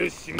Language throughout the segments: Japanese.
これ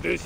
で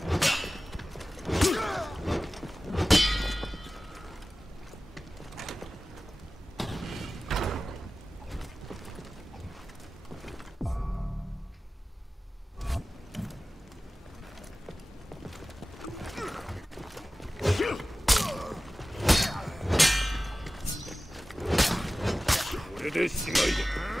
れでしまいだ。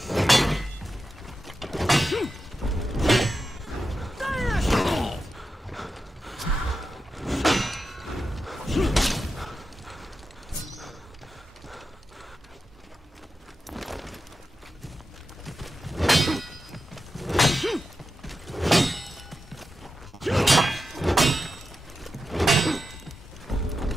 こ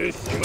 れ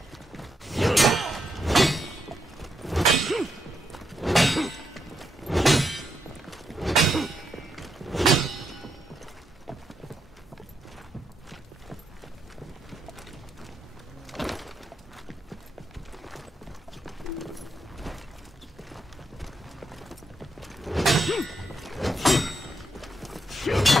こ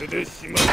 れでしまう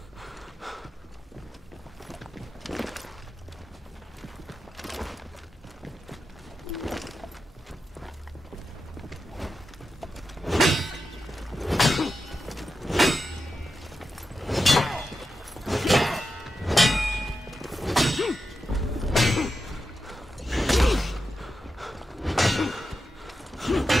Hmm.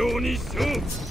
状にしよう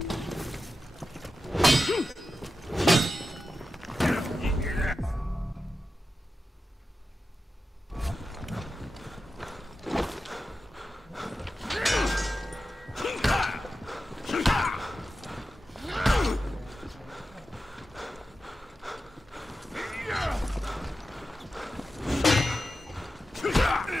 Ah!